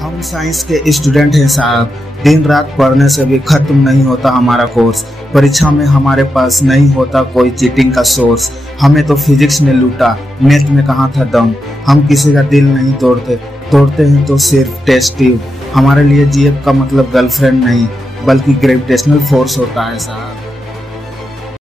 हम साइंस के स्टूडेंट हैं साहब। दिन रात पढ़ने से भी खत्म नहीं होता हमारा कोर्स परीक्षा में हमारे पास नहीं होता कोई चीटिंग का सोर्स हमें तो फिजिक्स ने लूटा मैथ में कहाँ था दम? हम किसी का दिल नहीं तोड़ते। तोड़ते हैं तो सिर्फ़ टेस्ट ट्यूब हमारे लिए जीएफ का मतलब गर्लफ्रेंड नहीं, बल्कि ग्रेविटेशनल फोर्स होता है साहब।